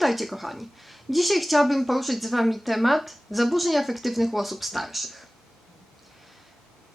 Witajcie kochani. Dzisiaj chciałabym poruszyć z Wami temat zaburzeń afektywnych u osób starszych.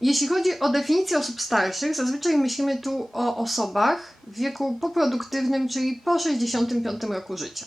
Jeśli chodzi o definicję osób starszych, zazwyczaj myślimy tu o osobach w wieku poproduktywnym, czyli po 65 roku życia.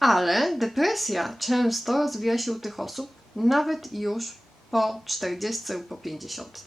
Ale depresja często rozwija się u tych osób nawet już po 40 lub po 50.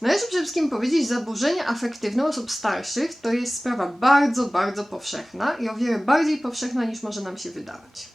Należy przede wszystkim powiedzieć, zaburzenia afektywne osób starszych to jest sprawa bardzo, bardzo powszechna i o wiele bardziej powszechna niż może nam się wydawać.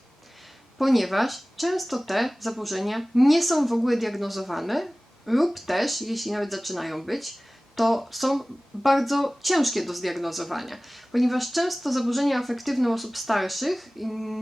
Ponieważ często te zaburzenia nie są w ogóle diagnozowane, lub też, jeśli nawet zaczynają być, to są bardzo ciężkie do zdiagnozowania, ponieważ często zaburzenia afektywne osób starszych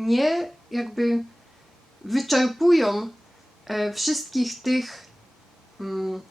nie jakby wyczerpują e, wszystkich tych mm,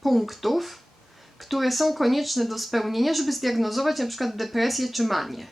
punktów, które są konieczne do spełnienia, żeby zdiagnozować przykład depresję czy manię.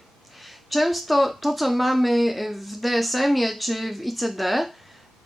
Często to, co mamy w DSM-ie czy w ICD,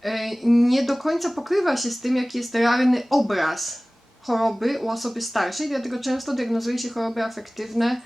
e, nie do końca pokrywa się z tym, jaki jest realny obraz choroby u osoby starszej, dlatego często diagnozuje się choroby afektywne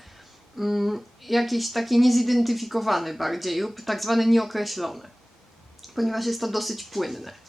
mm, jakieś takie niezidentyfikowane bardziej lub tak zwane nieokreślone, ponieważ jest to dosyć płynne.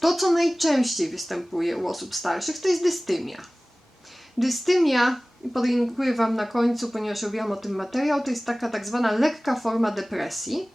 To, co najczęściej występuje u osób starszych, to jest dystymia. Dystymia, podlinkuję Wam na końcu, ponieważ robiłam o tym materiał, to jest taka tak zwana lekka forma depresji,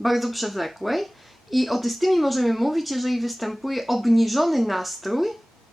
bardzo przewlekłej. I o dystymii możemy mówić, jeżeli występuje obniżony nastrój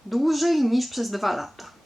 dłużej niż przez dwa lata.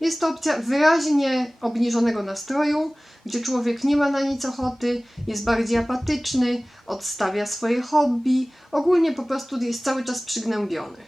Jest to opcja wyraźnie obniżonego nastroju, gdzie człowiek nie ma na nic ochoty, jest bardziej apatyczny, odstawia swoje hobby, ogólnie po prostu jest cały czas przygnębiony.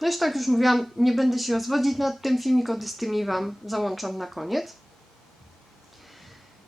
Zresztą, jak już mówiłam, nie będę się rozwodzić nad tym, filmik o dystymii Wam załączam na koniec.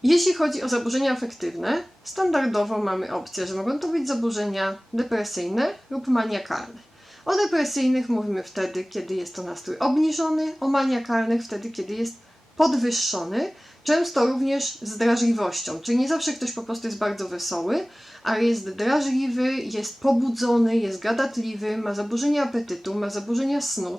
Jeśli chodzi o zaburzenia afektywne, standardowo mamy opcję, że mogą to być zaburzenia depresyjne lub maniakalne. O depresyjnych mówimy wtedy, kiedy jest to nastrój obniżony, o maniakalnych wtedy, kiedy jest podwyższony, często również z drażliwością, czyli nie zawsze ktoś po prostu jest bardzo wesoły, ale jest drażliwy, jest pobudzony, jest gadatliwy, ma zaburzenia apetytu, ma zaburzenia snu,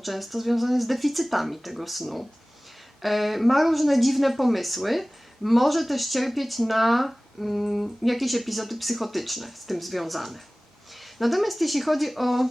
często związane z deficytami tego snu. E, ma różne dziwne pomysły, może też cierpieć na mm, jakieś epizody psychotyczne z tym związane. Natomiast jeśli chodzi o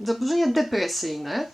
zaburzenia depresyjne,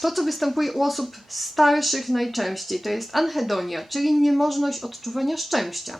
to co występuje u osób starszych najczęściej, to jest anhedonia, czyli niemożność odczuwania szczęścia.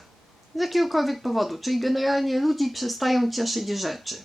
Z jakiegokolwiek powodu, czyli generalnie ludzi przestają cieszyć rzeczy.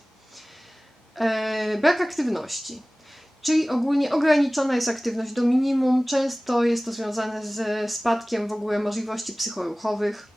E, brak aktywności, czyli ogólnie ograniczona jest aktywność do minimum, często jest to związane ze spadkiem w ogóle możliwości psychoruchowych,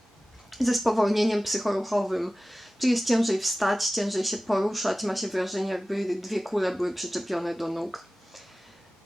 ze spowolnieniem psychoruchowym, czy jest ciężej wstać, ciężej się poruszać, ma się wrażenie, jakby dwie kule były przyczepione do nóg.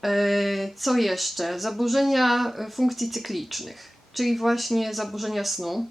E, co jeszcze? Zaburzenia funkcji cyklicznych, czyli właśnie zaburzenia snu.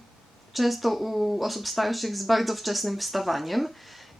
Często u osób starszych z bardzo wczesnym wstawaniem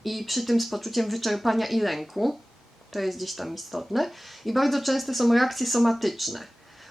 i przy tym z poczuciem wyczerpania i lęku. To jest gdzieś tam istotne. I bardzo częste są reakcje somatyczne.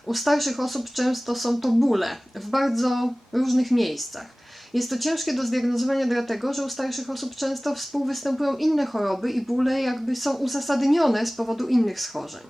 U starszych osób często są to bóle w bardzo różnych miejscach jest to ciężkie do zdiagnozowania dlatego, że u starszych osób często współwystępują inne choroby i bóle jakby są uzasadnione z powodu innych schorzeń.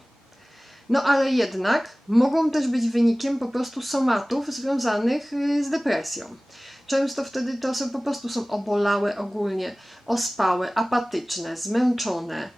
No ale jednak mogą też być wynikiem po prostu somatów związanych y, z depresją. Często wtedy te osoby po prostu są obolałe ogólnie, ospałe, apatyczne, zmęczone.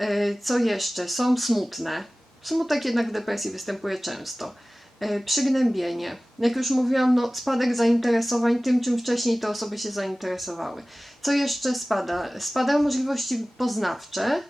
Y, co jeszcze? Są smutne. Smutek jednak w depresji występuje często. E, przygnębienie. Jak już mówiłam, no, spadek zainteresowań tym, czym wcześniej te osoby się zainteresowały. Co jeszcze spada? Spadają możliwości poznawcze,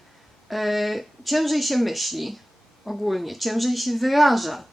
e, ciężej się myśli ogólnie, ciężej się wyraża,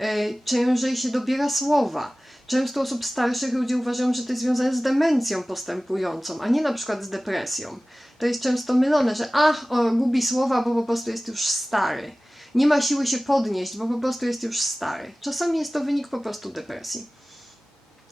e, ciężej się dobiera słowa. Często osób starszych ludzie uważają, że to jest związane z demencją postępującą, a nie na przykład z depresją. To jest często mylone, że ach, o, gubi słowa, bo po prostu jest już stary nie ma siły się podnieść, bo po prostu jest już stary. Czasami jest to wynik po prostu depresji.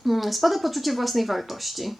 Mm, spada poczucie własnej wartości.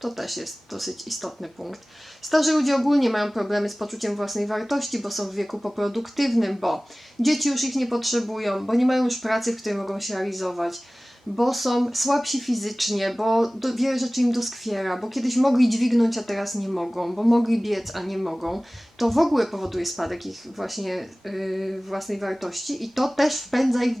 To też jest dosyć istotny punkt. Starzy ludzie ogólnie mają problemy z poczuciem własnej wartości, bo są w wieku poproduktywnym, bo dzieci już ich nie potrzebują, bo nie mają już pracy, w której mogą się realizować, bo są słabsi fizycznie, bo do, wiele rzeczy im doskwiera, bo kiedyś mogli dźwignąć, a teraz nie mogą, bo mogli biec, a nie mogą, to w ogóle powoduje spadek ich właśnie yy, własnej wartości i to też wpędza ich w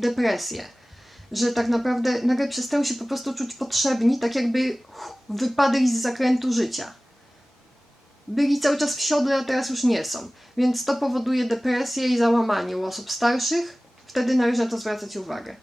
depresję. że tak naprawdę nagle przestają się po prostu czuć potrzebni, tak jakby wypadli z zakrętu życia. Byli cały czas w siodle, a teraz już nie są. Więc to powoduje depresję i załamanie u osób starszych. Wtedy należy na to zwracać uwagę.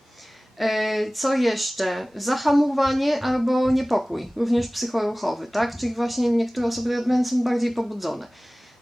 E, Co jeszcze? Zahamowanie albo niepokój, również psychoruchowy, tak? Czyli właśnie niektóre osoby są bardziej pobudzone.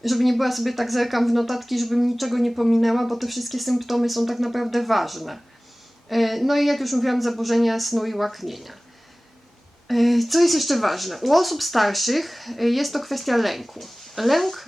Żeby nie była sobie tak zerkam w notatki, żebym niczego nie pominęła, bo te wszystkie symptomy są tak naprawdę ważne. E, No i jak już mówiłam, zaburzenia snu i łaknienia. E, Co jest jeszcze ważne? U osób starszych jest to kwestia lęku. Lęk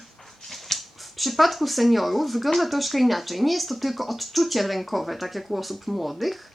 w przypadku seniorów wygląda troszkę inaczej. Nie jest to tylko odczucie lękowe, tak jak u osób młodych,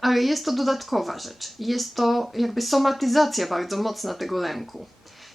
ale jest to dodatkowa rzecz. Jest to jakby somatyzacja bardzo mocna tego lęku.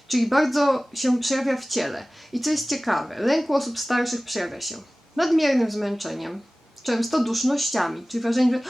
Czyli bardzo się przejawia w ciele. I co jest ciekawe, lęk u osób starszych przejawia się nadmiernym zmęczeniem, często dusznościami, czyli wrażenie, że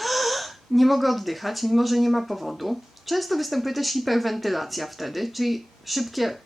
nie mogę oddychać, mimo że nie ma powodu. Często występuje też hiperwentylacja wtedy, czyli szybkie,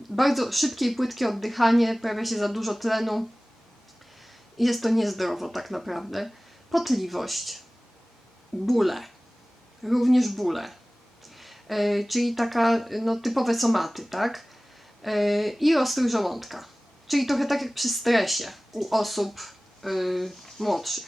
bardzo szybkie i płytkie oddychanie, pojawia się za dużo tlenu. Jest to niezdrowo tak naprawdę. Potliwość, bóle, również bóle, E, czyli taka no, typowe somaty, tak? E, I rozstrój żołądka, czyli trochę tak jak przy stresie u osób y, młodszych.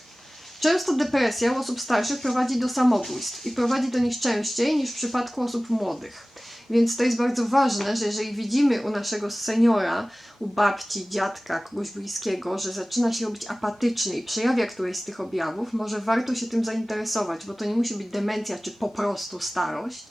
Często depresja u osób starszych prowadzi do samobójstw i prowadzi do nich częściej niż w przypadku osób młodych. Więc to jest bardzo ważne, że jeżeli widzimy u naszego seniora, u babci, dziadka, kogoś bliskiego, że zaczyna się robić apatyczny i przejawia któreś z tych objawów, może warto się tym zainteresować, bo to nie musi być demencja czy po prostu starość,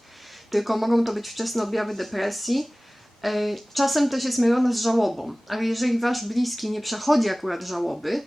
tylko mogą to być wczesne objawy depresji. E, Czasem też jest mylone z żałobą, ale jeżeli wasz bliski nie przechodzi akurat żałoby,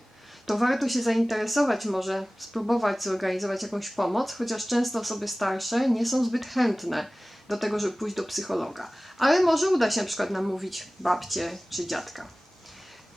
to warto się zainteresować, może spróbować zorganizować jakąś pomoc, chociaż często osoby starsze nie są zbyt chętne do tego, żeby pójść do psychologa. Ale może uda się na przykład namówić babcię czy dziadka.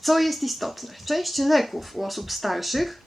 Co jest istotne? Część leków u osób starszych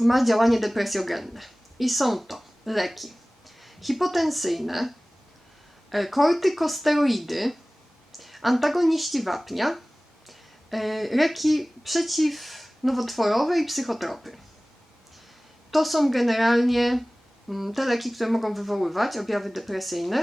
ma działanie depresjogenne. I są to leki hipotensyjne, e, kortykosteroidy, antagoniści wapnia, e, leki przeciwnowotworowe i psychotropy. To są generalnie mm, te leki, które mogą wywoływać objawy depresyjne.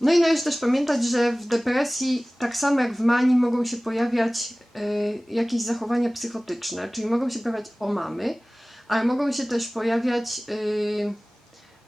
No i należy też pamiętać, że w depresji, tak samo jak w manii, mogą się pojawiać y, jakieś zachowania psychotyczne, czyli mogą się pojawiać omamy, ale mogą się też pojawiać y,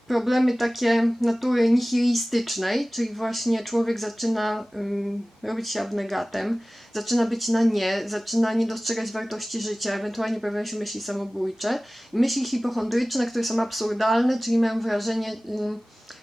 problemy takie natury nihilistycznej, czyli właśnie człowiek zaczyna ym, robić się abnegatem, zaczyna być na nie, zaczyna nie dostrzegać wartości życia, ewentualnie pojawiają się myśli samobójcze, myśli hipochondryczne, które są absurdalne, czyli mają wrażenie, ym,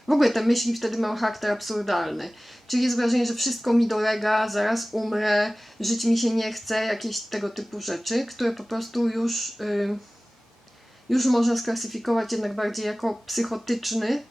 w ogóle te myśli wtedy mają charakter absurdalny. Czyli jest wrażenie, że wszystko mi dolega, zaraz umrę, żyć mi się nie chce, jakieś tego typu rzeczy, które po prostu już, ym, już można sklasyfikować jednak bardziej jako psychotyczny,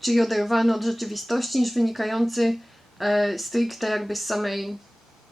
czyli oderwany od rzeczywistości, niż wynikający e, stricte jakby z samej,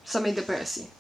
samej depresji.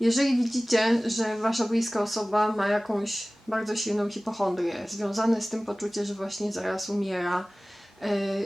Jeżeli widzicie, że wasza bliska osoba ma jakąś bardzo silną hipochondrię, związane z tym poczucie, że właśnie zaraz umiera,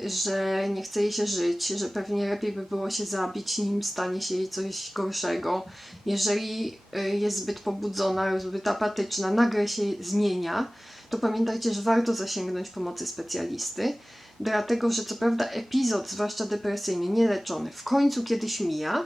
że nie chce jej się żyć, że pewnie lepiej by było się zabić, nim stanie się jej coś gorszego. Jeżeli e, jest zbyt pobudzona zbyt apatyczna, nagle się zmienia, to pamiętajcie, że warto zasięgnąć pomocy specjalisty, dlatego że co prawda epizod, zwłaszcza depresyjny, nieleczony, w końcu kiedyś mija,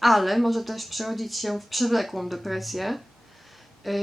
ale może też przerodzić się w przewlekłą depresję, y,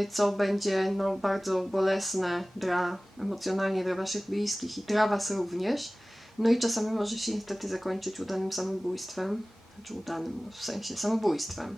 co będzie no, bardzo bolesne dla, emocjonalnie dla Waszych bliskich i dla Was również. No i czasami może się niestety zakończyć udanym samobójstwem, znaczy udanym no, w sensie samobójstwem,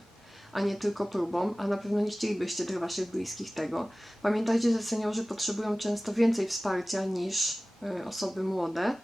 a nie tylko próbą, a na pewno nie chcielibyście dla Waszych bliskich tego. Pamiętajcie, że seniorzy potrzebują często więcej wsparcia niż y, osoby młode,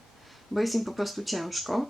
bo jest im po prostu ciężko.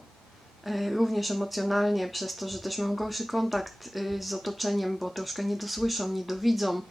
E, również emocjonalnie, przez to, że też mają gorszy kontakt y, z otoczeniem, bo troszkę nie dosłyszą, nie dowidzą.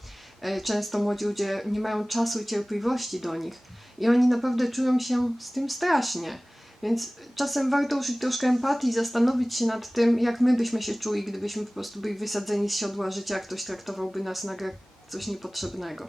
E, Często młodzi ludzie nie mają czasu i cierpliwości do nich i oni naprawdę czują się z tym strasznie. Więc czasem warto użyć troszkę empatii zastanowić się nad tym, jak my byśmy się czuli, gdybyśmy po prostu byli wysadzeni z siodła życia, ktoś traktowałby nas nagle coś niepotrzebnego.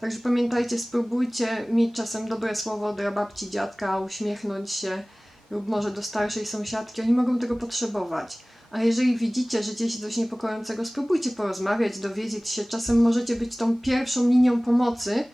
Także pamiętajcie, spróbujcie mieć czasem dobre słowo dla babci, dziadka, uśmiechnąć się, lub może do starszej sąsiadki, oni mogą tego potrzebować. A jeżeli widzicie, że dzieje się coś niepokojącego, spróbujcie porozmawiać, dowiedzieć się. Czasem możecie być tą pierwszą linią pomocy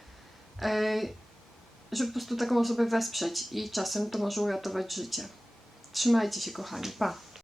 e, żeby po prostu taką osobę wesprzeć i czasem to może uratować życie. Trzymajcie się, kochani. Pa!